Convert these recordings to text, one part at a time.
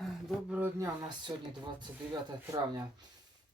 Доброго дня, у нас сьогодні 29 травня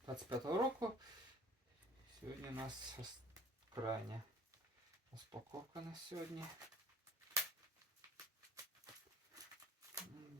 25 року. Сьогодні у нас крайня розпаковка на сьогодні.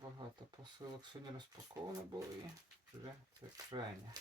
Багато посилок сьогодні розпаковано було і вже це крайня.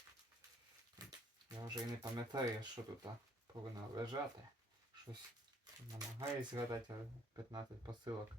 Я вже і не пам'ятаю, що тут повинно лежати. Щось намагаюсь згадати, але 15 посилок.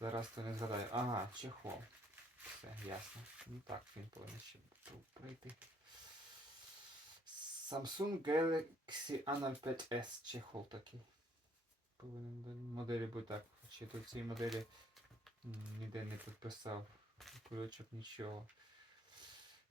Зараз то не згадаю. Ага, чехол. Все, ясно. Ну так, він повинен ще був прийти. Samsung Galaxy A05s чехол такий. Повинен моделі бути так. Чи тут цій моделі ніде не підписав ключок, нічого.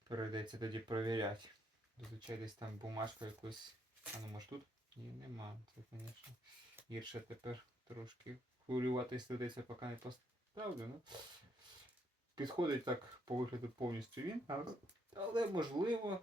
Прийдеться тоді перевіряти. Зазвичай десь там бумажку якусь. А ну може тут? Ні, нема. Це, звісно, гірше тепер трошки хвилюватись доведеться, поки не поставлю. Ну, підходить так по вигляду повністю він, але, можливо,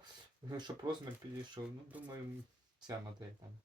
щоб розмір підійшов. Ну, думаю, ця модель там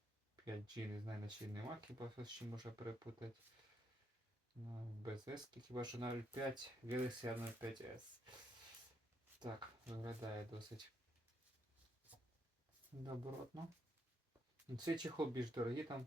5G, не знаю, на чи нема, хіба з чим може перепутати. Ну, без S, хіба що 0,5 Galaxy A05s. Так, виглядає досить добротно. Ну, Цей чехол більш дорогий там.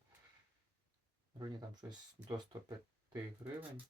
Вроді там щось до 105 гривень.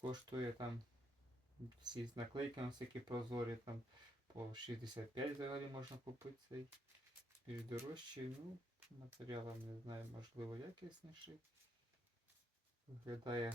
Коштує там всі з наклейками всякі прозорі, там по 65 взагалі можна купити цей більш дорожчий. Ну, матеріалом не знаю, можливо якісніший. Виглядає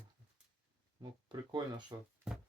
ну, прикольно, що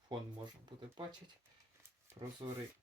фон можна буде бачити. Прозорий.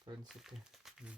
В принципі,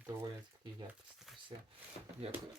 доволі такий якісний. Все. Дякую.